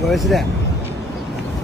Where is it at?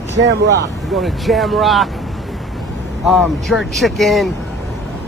Jamrock. We're going to Jamrock. Um, jerk chicken.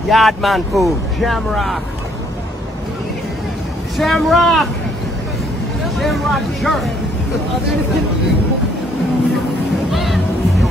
Yardman food. Jamrock. Jamrock. Jamrock jerk.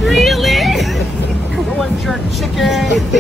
Really? Want jerk chicken?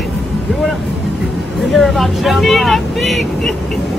You want to? You hear about I need Jamrock? a.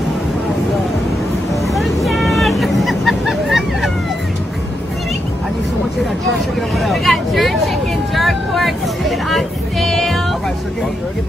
I need some. What's in that jerk chicken and what We got jerk chicken, jerk pork, chicken All oxtail. right, so give me, give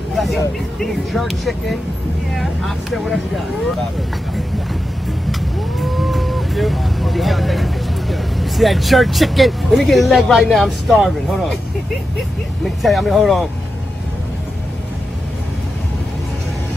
me, give me jerk chicken. Yeah. Oxtail, what else you got? You see that jerk chicken? Let me get a leg right now. I'm starving. Hold on. Let me tell you. I mean, hold on.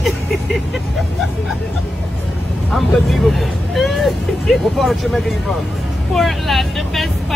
Unbelievable. what part of Jamaica you from? Portland, the best parish.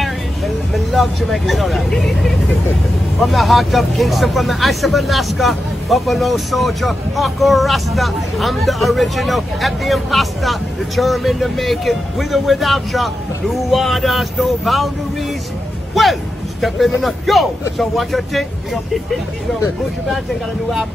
I, I love Jamaica, you know that. from the heart of Kingston, from the ice of Alaska, Buffalo Soldier, Hawko Rasta. I'm the original, at the imposter, determined to make it with or without ya. Blue waters, no boundaries. Well, step in the go. So what you think? You know, you know, Buju Banton got a new album.